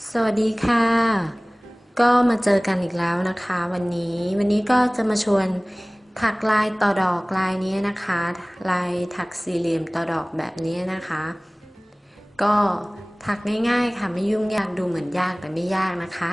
สวัสดีค่ะ ก็มาเจอกันอีกแล้วนะคะ วันนี้วันนี้ก็จะมาชวนถักลายต่อดอกลายนี้นะคะ ลายถักสี่เหลี่ยมต่อดอกแบบนี้นะคะ ก็ถักง่ายๆค่ะไม่ยุ่งยากดูเหมือนยากแต่ไม่ยากนะคะ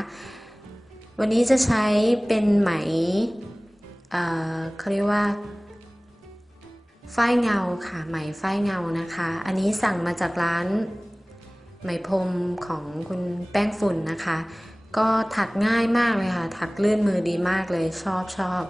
วันนี้จะใช้เป็นไหมเอ่อเขาเรียกว่าฝ้ายเงาค่ะไหมฝ้ายเงานะคะ อันนี้สั่งมาจากร้าน ไหมพรมของคุณแป้งฝุ่นนะคะ ก็ถักง่ายมากเลยค่ะ ถักลื่นมือดีมากเลยชอบชอบ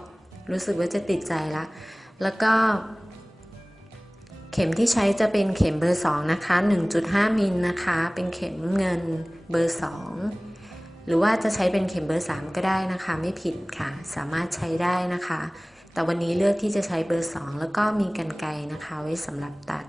รู้สึกว่าจะติดใจละ แล้วก็ เข็มที่ใช้จะเป็นเข็มเบอร์ 2 นะคะ 1.5 มิลนะคะ เป็นเข็มเงินเบอร์ 2 หรือว่าจะใช้เป็นเข็มเบอร์ 3 ก็ได้นะคะ ไม่ผิดค่ะ สามารถใช้ได้นะคะ แต่วันนี้เลือกที่จะใช้เบอร์ 2 แล้วก็มีกันไกนะคะ ไว้สำหรับตัด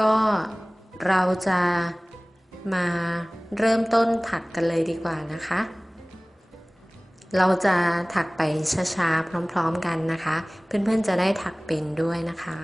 ก็ เราจะมาเริ่มต้นถักกันเลยดีกว่านะคะ เราจะถักไปช้าๆพร้อมๆกันนะคะ เพื่อนๆจะได้ถักเป็นด้วยนะคะ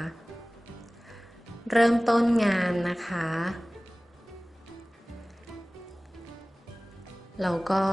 เริ่มต้นงานนะคะ เราก็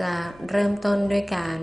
จะเริ่มต้นด้วยการ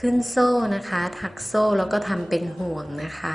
ขึ้นโซ่นะคะ ถักโซ่แล้วก็ทำเป็นห่วงนะคะ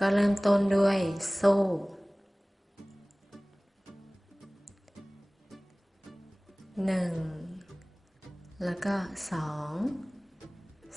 ก็เริ่มต้นด้วยโซ่หนึ่ง แล้วก็สอง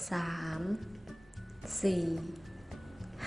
สาม สี่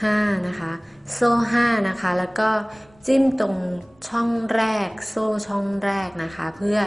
ห้านะคะ โซ่ห้านะคะ แล้วก็จิ้มตรงช่องแรก โซ่ช่องแรกนะคะ เพื่อ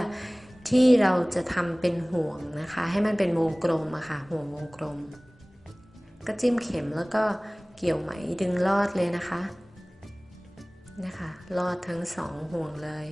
ที่เราจะทำเป็นห่วงนะคะ ให้มันเป็นวงกลมอะค่ะห่วงวงกลม ก็จิ้มเข็มแล้วก็ เกี่ยวไหมดึงลอดเลยนะคะนะคะลอดทั้งสองห่วงเลย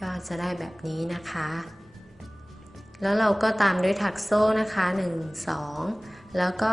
ก็จะได้แบบนี้นะคะ แล้วเราก็ตามด้วยถักโซ่นะคะ 1 2 แล้วก็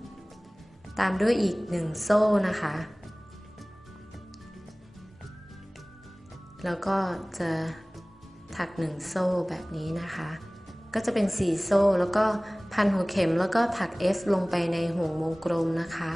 3 ตามด้วยอีก 1 โซ่นะคะ แล้วก็จะถัก 1 โซ่แบบนี้นะคะ ก็จะเป็น4โซ่ แล้วก็พันหัวเข็มแล้วก็ถัก F ลงไปในห่วงวงกลมนะคะ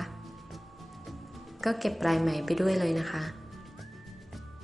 ก็เก็บปลายไหมไปด้วยเลยนะคะ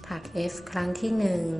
ถัก F ครั้งที่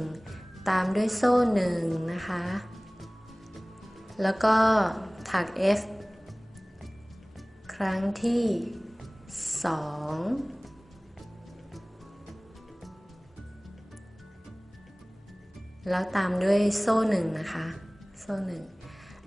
1 ตามด้วยโซ่1นะคะ แล้วก็ถัก F ครั้งที่ 2แล้วตามด้วยโซ่หนึ่งนะคะ โซ่หนึ่ง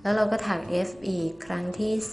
แล้วเราก็ถัก F อีกครั้งที่ 3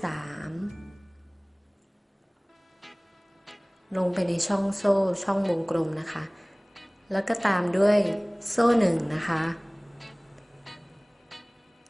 ลงไปในช่องโซ่ช่องวงกลมนะคะ แล้วก็ตามด้วยโซ่หนึ่งนะคะ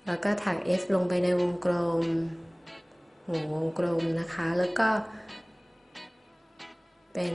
แล้วก็ถัก F ลงไปในวงกลมหัววงกลมนะคะ แล้วก็เป็น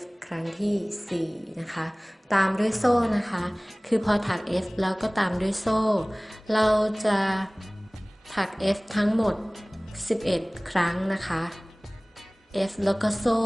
F ครั้งที่ 4 นะคะ ตามด้วยโซ่นะคะ คือพอถัก F แล้วก็ตามด้วยโซ่ เราจะถัก F ทั้งหมด 11 ครั้งนะคะ F แล้วก็โซ่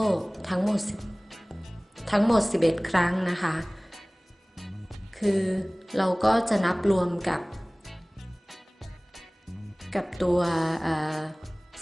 ทั้งหมด ทั้งหมด 11 ครั้งนะคะ คือเราก็จะนับรวมกับ กับตัว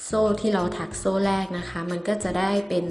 โซ่ที่เราถักโซ่แรกนะคะ มันก็จะได้เป็น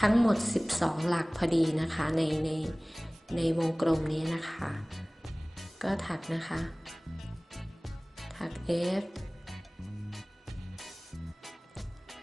ทั้งหมด 12 หลักพอดีนะคะในในในวงกลมนี้นะคะ ก็ถักนะคะ ถัก F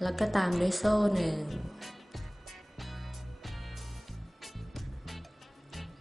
แล้วก็ตามด้วยโซ่หนึ่ง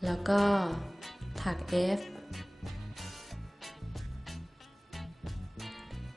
แล้วก็ถัก F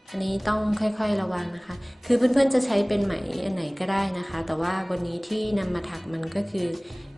อันนี้ต้องค่อยๆระวังนะคะ คือเพื่อนๆจะใช้เป็นไหมอันไหนก็ได้นะคะ แต่ว่าวันนี้ที่นำมาถักมันก็คือ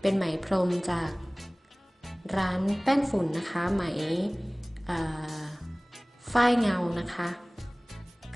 เป็นไหมพรมจากร้านแป้งฝุ่นนะคะ ไหมฝ้ายเงานะคะ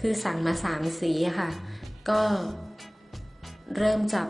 คือสั่งมาสามสีค่ะ ก็เริ่มจาก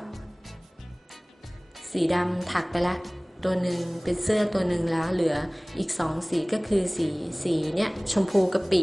สีดำถักไปแล้วตัวหนึ่งเป็นเสื้อตัวหนึ่งแล้วเหลืออีกสองสีก็คือสีสีเนี้ยชมพูกะปิ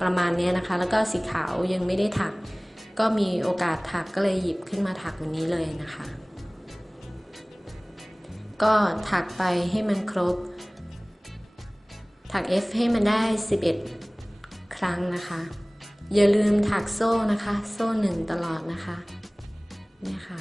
ประมาณนี้นะคะ แล้วก็สีขาวยังไม่ได้ถัก ก็มีโอกาสถักก็เลยหยิบขึ้นมาถักวันนี้เลยนะคะ ก็ถักไปให้มันครบ ถัก F ให้มันได้ 11 ครั้งนะคะ อย่าลืมถักโซ่นะคะ โซ่หนึ่งตลอดนะคะเนี่ยค่ะ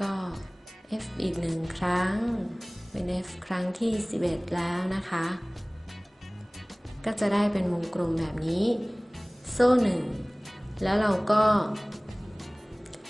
ก็ F อีกหนึ่งครั้ง เป็น F ครั้งที่ 11 แล้วนะคะ ก็จะได้เป็นวงกลมแบบนี้ โซ่หนึ่งแล้วเราก็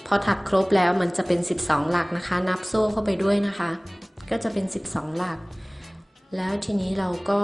พอถักครบแล้วมันจะเป็น 12 หลักนะคะ นับโซ่เข้าไปด้วยนะคะ ก็จะเป็น 12 หลัก แล้วทีนี้เราก็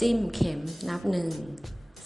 จิ้มเข็มนับ 1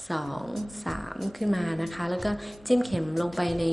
2 3 ขึ้นมานะคะ แล้วก็จิ้มเข็มลงไปใน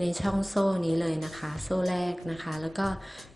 ในช่องโซ่นี้เลยนะคะ โซ่แรกนะคะ แล้วก็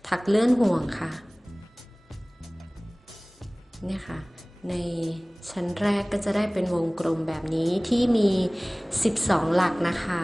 ถักเลื่อนห่วงค่ะ เนี่ยค่ะ ในชั้นแรกก็จะได้เป็นวงกลมแบบนี้ที่มี 12 หลักนะคะ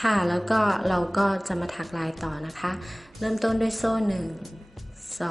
ค่ะแล้วก็เราก็จะมาถักลายต่อนะคะ เริ่มต้นด้วยโซ่ 1 2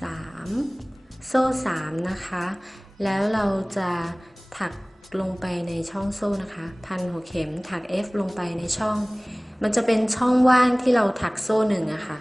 3 โซ่ 3 นะคะ แล้วเราจะถักลงไปในช่องโซ่นะคะ พันหัวเข็มถัก F ลงไปในช่อง มันจะเป็นช่องว่างที่เราถักโซ่หนึ่งอะค่ะ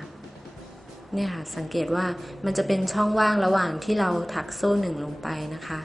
เนี่ยค่ะสังเกตว่ามันจะเป็นช่องว่างระหว่างที่เราถักโซ่หนึ่งลงไปนะคะ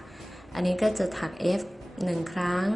อันนี้ก็จะถัก F หนึ่งครั้ง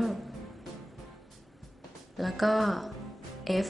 แล้วก็ F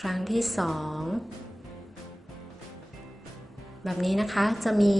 ครั้งที่สองแบบนี้นะคะจะมี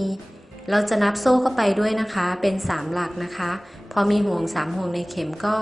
เราจะนับโซ่เข้าไปด้วยนะคะเป็น 3 หลักนะคะ พอมีห่วง 3 ห่วงในเข็มก็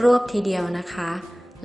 รวบทีเดียวนะคะ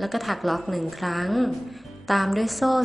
แล้วก็ถักล็อก1ครั้ง ตามด้วยโซ่ 3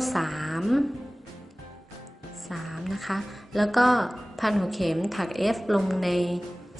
3 นะคะ แล้วก็พันหัวเข็มถัก F ลงใน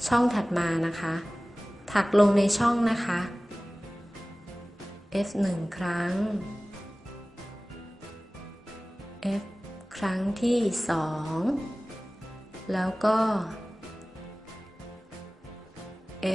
ช่องถัดมานะคะ ถักลงในช่องนะคะ F 1 ครั้ง F ครั้งที่ 2 แล้วก็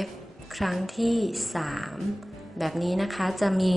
F ครั้งที่ 3 แบบนี้นะคะจะมี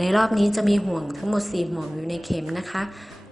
ในรอบนี้จะมีห่วงทั้งหมด 4 ห่วงอยู่ในเข็มนะคะ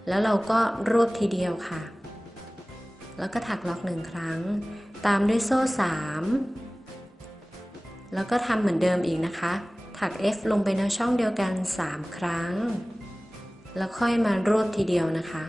แล้วเราก็รวบทีเดียวค่ะ แล้วก็ถักล็อกหนึ่งครั้ง ตามด้วยโซ่ 3 แล้วก็ทำเหมือนเดิมอีกนะคะ ถัก F ลงไปในช่องเดียวกัน 3 ครั้ง แล้วค่อยมารวบทีเดียวนะคะ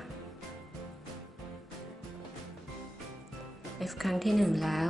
F ครั้งที่ 1 แล้ว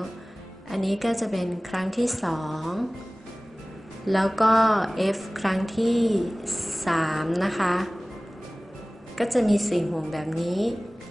อันนี้ก็จะเป็นครั้งที่ 2 แล้วก็ F ครั้งที่ 3 นะคะ ก็จะมีสี่ห่วงแบบนี้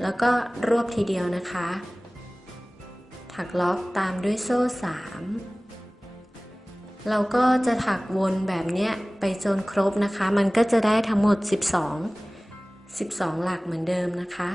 แล้วก็รวบทีเดียวนะคะ ถักล็อกตามด้วยโซ่ 3 เราก็จะถักวนแบบเนี้ยไปจนครบนะคะ มันก็จะได้ทั้งหมด 12 12 หลักเหมือนเดิมนะคะ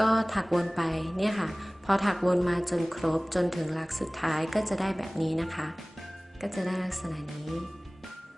ก็ถักวนไปเนี่ยค่ะ พอถักวนมาจนครบจนถึงหลักสุดท้ายก็จะได้แบบนี้นะคะ ก็จะได้ลักษณะนี้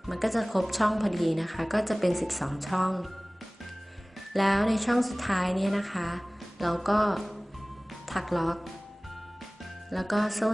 มันก็จะครบช่องพอดีนะคะ ก็จะเป็น 12 ช่อง แล้วในช่องสุดท้ายเนี่ยนะคะ เราก็ถักล็อก แล้วก็โซ่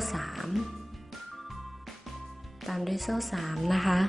3 ตามด้วยโซ่ 3 นะคะ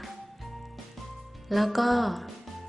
แล้วก็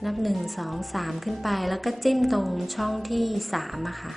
นับ 1 2 3 ขึ้นไป แล้วก็จิ้มตรงช่องที่3อะค่ะ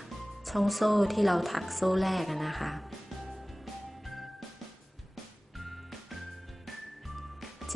ช่องโซ่ที่เราถักโซ่แรกนะคะ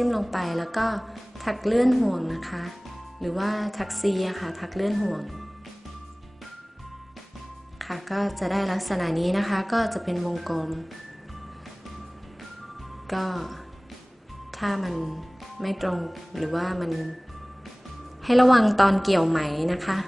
จิ้มลงไปแล้วก็ถักเลื่อนห่วงนะคะ หรือว่าถักซีอะค่ะ ถักเลื่อนห่วง ค่ะก็จะได้ลักษณะนี้นะคะ ก็จะเป็นวงกลม ก็ถ้ามันไม่ตรงหรือว่ามันให้ระวังตอนเกี่ยวไหมนะคะ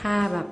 ถ้าแบบ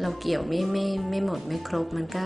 เราเกี่ยวไม่ไม่ไม่หมดไม่ครบมันก็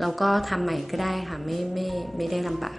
เราก็ทำใหม่ก็ได้ค่ะ ไม่ไม่ไม่ได้ลำบาก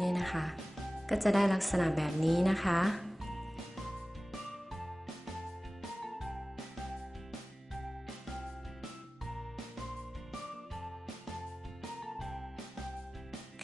นี่นะคะ ก็จะได้ลักษณะแบบนี้นะคะ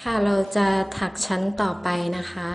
ค่ะเราจะถักชั้นต่อไปนะคะ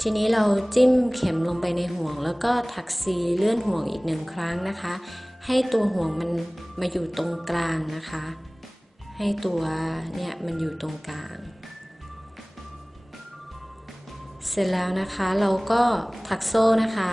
ทีนี้เราจิ้มเข็มลงไปในห่วง แล้วก็ถักซีเลื่อนห่วงอีกหนึ่งครั้งนะคะ ให้ตัวห่วงมันมาอยู่ตรงกลางนะคะ ให้ตัวเนี่ยมันอยู่ตรงกลาง เสร็จแล้วนะคะเราก็ถักโซ่นะคะ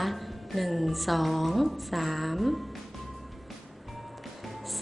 1 2 3 4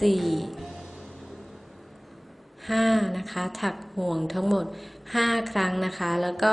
5 นะคะ ถักห่วงทั้งหมด 5 ครั้งนะคะ แล้วก็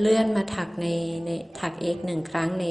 เลื่อนมาถักในในถัก x หนึ่งครั้งใน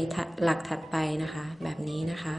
หลักถัดไปนะคะ แบบนี้นะคะ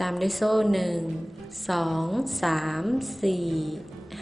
ตามด้วยโซ่หนึ่งสองสามสี่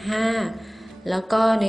ห้าแล้วก็ใน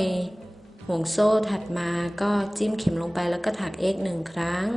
ห่วงโซ่ถัดมาก็จิ้มเข็มลงไปแล้วก็ถัก x หนึ่งครั้ง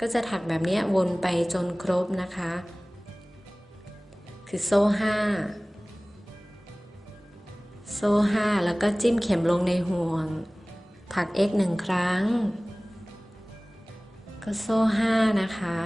ก็จะถักแบบนี้วนไปจนครบนะคะ คือโซ่ห้าโซ่ห้าแล้วก็จิ้มเข็มลงในห่วง ถัก x หนึ่งครั้ง ก็โซ่ห้านะคะ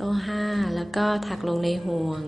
โซ่ห้าแล้วก็ถักลงในห่วง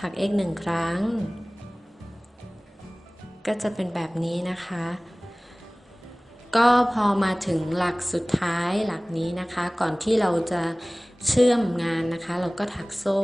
ถัก x หนึ่งครั้ง ก็จะเป็นแบบนี้นะคะ ก็พอมาถึงหลักสุดท้ายหลักนี้นะคะ ก่อนที่เราจะเชื่อมงานนะคะ เราก็ถักโซ่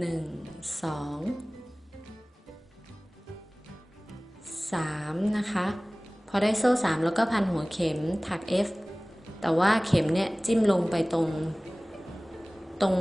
1 2 3นะคะพอได้โซ่3แล้วก็พันหัวเข็มถัก F แต่ว่าเข็มเนี่ยจิ้มลงไปตรง ตรง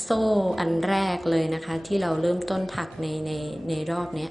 โซ่อันแรกเลยนะคะ ที่เราเริ่มต้นถักในในในรอบนี้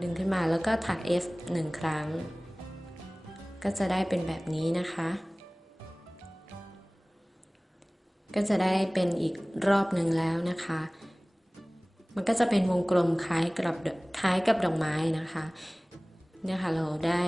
ดึงขึ้นมาแล้วก็ถัก F หนึ่งครั้ง ก็จะได้เป็นแบบนี้นะคะ ก็จะได้เป็นอีกรอบหนึ่งแล้วนะคะ มันก็จะเป็นวงกลมคล้ายกับคล้ายกับดอกไม้นะคะเนี่ยค่ะเราได้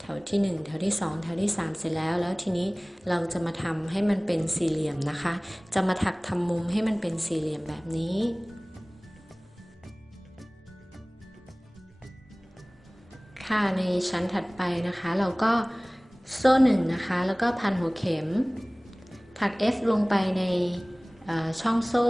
แถวที่ 1 แถวที่ 2 แถวที่ 3 เสร็จแล้ว แล้วทีนี้เราจะมาทำให้มันเป็นสี่เหลี่ยมนะคะ จะมาถักทำมุมให้มันเป็นสี่เหลี่ยมแบบนี้ ค่ะในชั้นถัดไปนะคะ เราก็โซ่หนึ่งนะคะ แล้วก็พันหัวเข็ม ถัก F ลงไปในช่องโซ่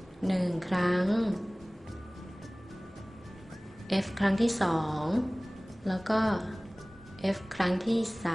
1ครั้ง F ครั้งที่2แล้วก็ F ครั้งที่ 3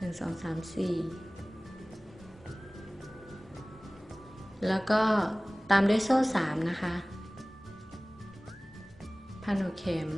1 2 3 4 แล้วก็ตามด้วยโซ่ 3 นะคะ พันหัวเข็ม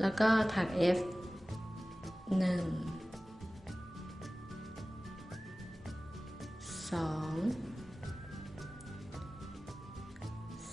แล้วก็ถัก F 1 2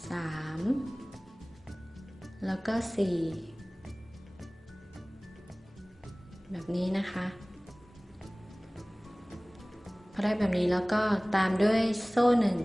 3 แล้วก็ 4 แบบนี้นะคะพอได้แบบนี้แล้วก็ตามด้วยโซ่หนึ่ง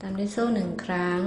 ตามด้วยโซ่หนึ่งครั้ง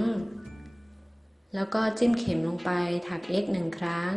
แล้วก็จิ้มเข็มลงไปถัก x หนึ่งครั้ง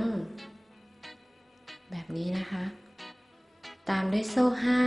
แบบนี้นะคะ ตามด้วยโซ่ห้า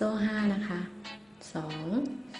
โซ่ห้านะคะสอง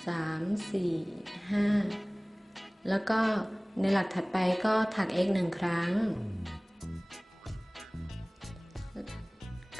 สามสี่ห้าแล้วก็ในหลักถัดไปก็ถัก x หนึ่งครั้ง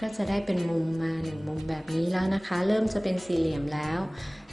ก็จะได้เป็นมุมมาหนึ่งมุมแบบนี้แล้วนะคะ เริ่มจะเป็นสี่เหลี่ยมแล้ว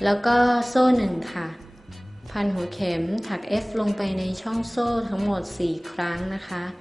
แล้วก็โซ่หนึ่งค่ะ พันหัวเข็มถัก F ลงไปในช่องโซ่ทั้งหมด 4 ครั้งนะคะ 1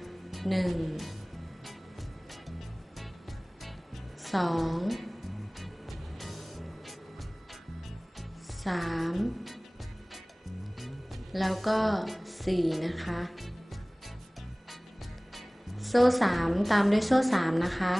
2 3 แล้วก็ 4 นะคะ โซ่ 3 ตามด้วยโซ่ 3 นะคะ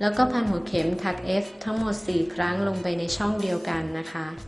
แล้วก็พันหัวเข็มถัก F ทั้งหมด 4 ครั้งลงไปในช่องเดียวกันนะคะ1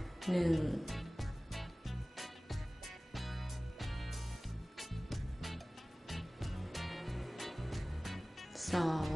สอง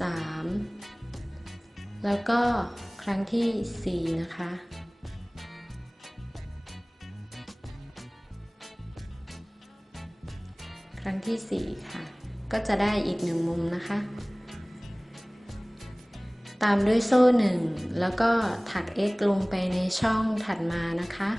สามแล้วก็ รั้งที่สี่นะคะ ครั้งที่สี่ค่ะ ก็จะได้อีกหนึ่งมุมนะคะ ตามด้วยโซ่หนึ่งแล้วก็ถัก x ลงไปในช่องถัดมานะคะ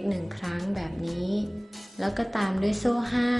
x หนึ่งครั้งแบบนี้ แล้วก็ตามด้วยโซ่ห้า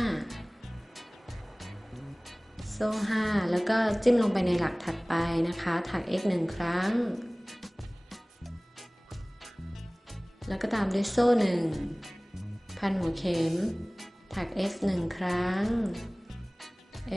โซ่5แล้วก็จิ้มลงไปในหลักถัดไปนะคะ ถัก x 1 ครั้ง แล้วก็ตามด้วยโซ่1พันหัวเข็ม ถัก f 1 ครั้ง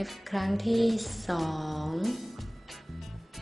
f ครั้งที่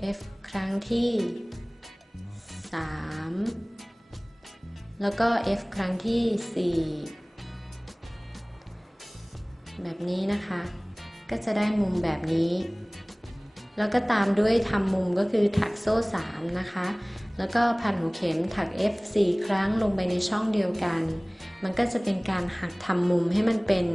2 f ครั้งที่ 3 แล้วก็ f ครั้งที่ 4 แบบนี้นะคะ ก็จะได้มุมแบบนี้ แล้วก็ตามด้วยทำมุมก็คือถักโซ่ 3 นะคะ แล้วก็พันหัวเข็มถัก F 4 ครั้งลงไปในช่องเดียวกัน มันก็จะเป็นการหักทำมุมให้มันเป็น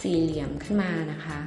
สี่เหลี่ยมขึ้นมานะคะ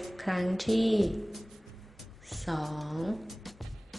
F ครั้งที่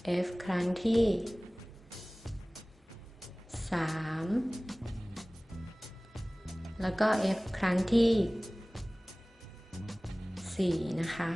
2 F ครั้งที่ 3 แล้วก็ F ครั้งที่ 4 นะคะ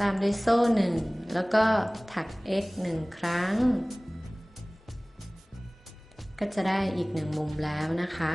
ตามด้วยโซ่ 1 แล้วก็ถัก x 1 ครั้ง ก็จะได้อีกหนึ่งมุมแล้วนะคะ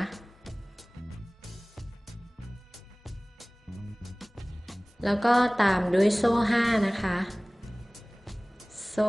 แล้วก็ตามด้วยโซ่ 5 นะคะ โซ่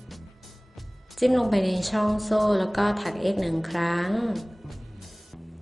5 จิ้มลงไปในช่องโซ่แล้วก็ถัก x 1 ครั้ง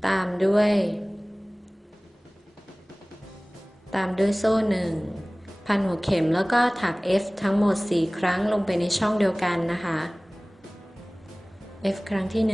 ตามด้วย ตามด้วยโซ่1พันหัวเข็มแล้วก็ถัก F ทั้งหมด 4 ครั้งลงไปในช่องเดียวกันนะคะ F ครั้งที่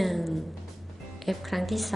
1 F ครั้งที่ 2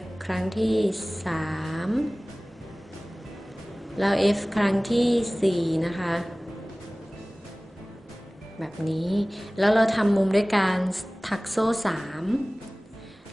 F ครั้งที่ 3 แล้ว F ครั้งที่ 4 นะคะ แบบนี้ แล้วเราทำมุมด้วยการถักโซ่ 3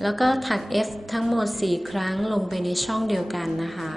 แล้วก็ถัก F ทั้งหมด 4 ครั้งลงไปในช่องเดียวกันนะคะ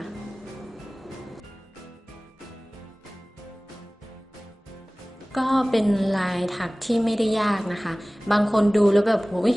ก็เป็นลายถักที่ไม่ได้ยากนะคะ บางคนดูแล้วแบบโอ้ย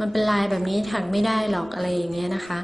มันเป็นลายแบบนี้ถักไม่ได้หรอกอะไรอย่างเงี้ยนะคะ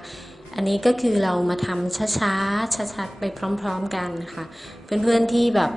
อันนี้ก็คือเรามาทำช้าๆชัดๆไปพร้อมๆกันนะคะเพื่อนๆที่แบบ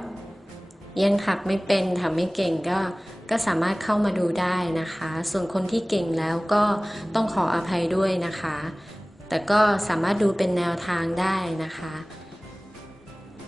ยังถักไม่เป็นถักไม่เก่งก็ ก็สามารถเข้ามาดูได้นะคะ ส่วนคนที่เก่งแล้วก็ต้องขออภัยด้วยนะคะ แต่ก็สามารถดูเป็นแนวทางได้นะคะ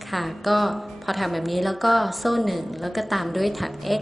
ค่ะก็พอทำแบบนี้แล้วก็โซ่หนึ่งแล้วก็ตามด้วยถัก x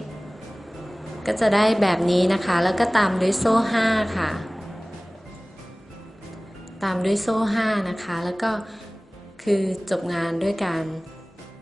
ก็จะได้แบบนี้นะคะ แล้วก็ตามด้วยโซ่ 5 ค่ะ ตามด้วยโซ่ 5 นะคะ แล้วก็คือจบงานด้วยการ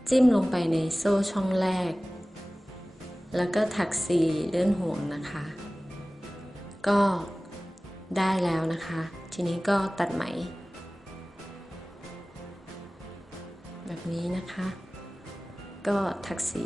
จิ้มลงไปในโซ่ช่องแรก แล้วก็ถักสีเลื่อนห่วงนะคะ ก็ได้แล้วนะคะ ทีนี้ก็ตัดไหม แบบนี้นะคะ ก็ถักสี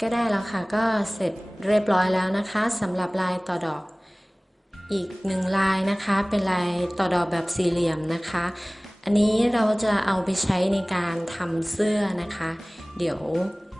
ก็ได้แล้วค่ะ ก็เสร็จเรียบร้อยแล้วนะคะสำหรับลายต่อดอกอีกหนึ่งลายนะคะ เป็นลายต่อดอกแบบสี่เหลี่ยมนะคะ อันนี้เราจะเอาไปใช้ในการทำเสื้อนะคะ เดี๋ยว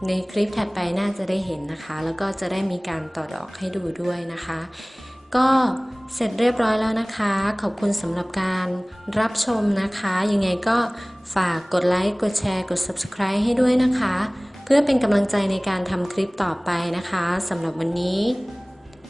ในคลิปถัดไปน่าจะได้เห็นนะคะ แล้วก็จะได้มีการต่อดอกให้ดูด้วยนะคะ ก็เสร็จเรียบร้อยแล้วนะคะ ขอบคุณสำหรับการรับชมนะคะ ยังไงก็ฝากกดไลค์ กดแชร์ กด subscribe ให้ด้วยนะคะ เพื่อเป็นกำลังใจในการทำคลิปต่อไปนะคะสำหรับวันนี้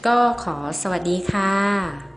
ก็ขอสวัสดีค่ะ